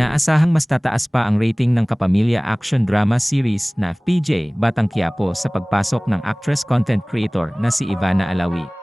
Inaasahang mas tataas pa ang rating ng kapamilya action drama series na PJ Batang Quiapo sa pagpasok ng actress content creator na si Ivana Alawi.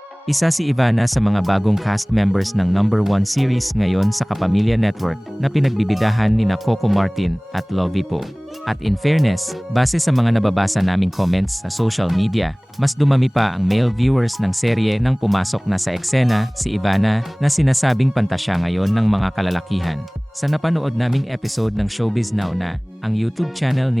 Isa si Ivana sa mga bagong cast members ng number 1 series ngayon sa Kapamilya Network na pinagbibidahan ni na Coco Martin at Lovie Po. At in fairness, base sa mga nababasa naming comments sa social media, mas dumami pa ang male viewers ng serye nang pumasok na sa eksena si Ivana na sinasabing pantasya ngayon ng mga kalalakihan. Sa napanood naming episode ng Showbiz Now na, ang YouTube channel ni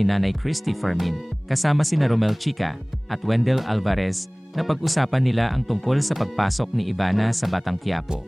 Nanay Christy Fermin, kasama sina Romel Chica at Wendell Alvarez, na pag-usapan nila ang tungkol sa pagpasok ni Ivana sa Batang Quiapo.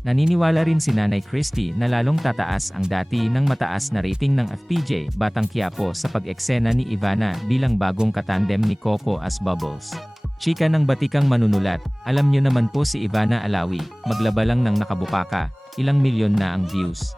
Naniniwala rin si Nanay Christy na lalong tataas ang dati ng mataas na rating ng FPJ Batang Quiapo sa pag-eksena ni Ivana bilang bagong katandem ni Coco as Bubbles. Chika ng batikang manunulat, alam nyo naman po si Ivana Alawi, maglaba lang ng nakabukaka, ilang milyon na ang views.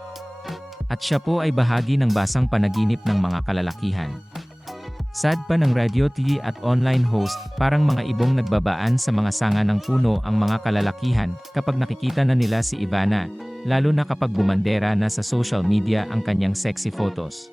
At siya po ay bahagi ng basang panaginip ng mga kalalakihan. Sad pa ng radio TV at online host, parang mga ibong nagbabaan sa mga sanga ng puno ang mga kalalakihan kapag nakikita na nila si Ivana, lalo na kapag bumandera na sa social media ang kanyang sexy photos.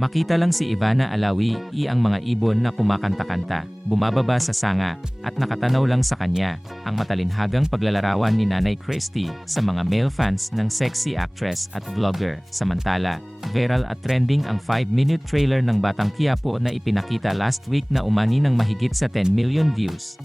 Makita lang si Ivana Alawi, i ang mga ibon na kumakanta-kanta, bumababa sa sanga, at nakatanaw lang sa kanya, ang matalinhagang paglalarawan ni Nanay Christy sa mga male fans ng sexy actress at vlogger. Samantala, viral at trending ang 5-minute trailer ng Batang Quiapo na ipinakita last week na umani ng mahigit sa 10 million views.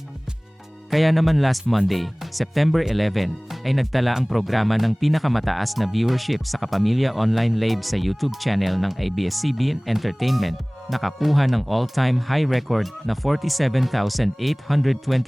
Kaya naman last Monday, September 11, ay nagtala ang programa ng pinakamataas na viewership sa Kapamilya Online Live sa YouTube channel ng ABS-CBN Entertainment, nakakuha ng all-time high record na 47,820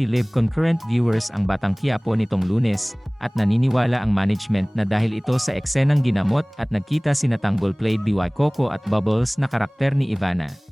live concurrent viewers ang Batang Quiapo nitong lunes, at naniniwala ang management na dahil ito sa eksenang ginamot at nagkita sina Tanggol played by Coco at Bubbles na karakter ni Ivana.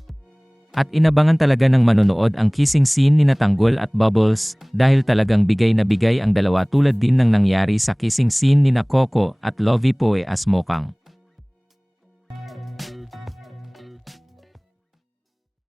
At inabangan talaga ng manonood ang kissing scene ni Natanggol at Bubbles, dahil talagang bigay na bigay ang dalawa tulad din ng nangyari sa kissing scene ni na Coco at Lovie Poe as Mokang.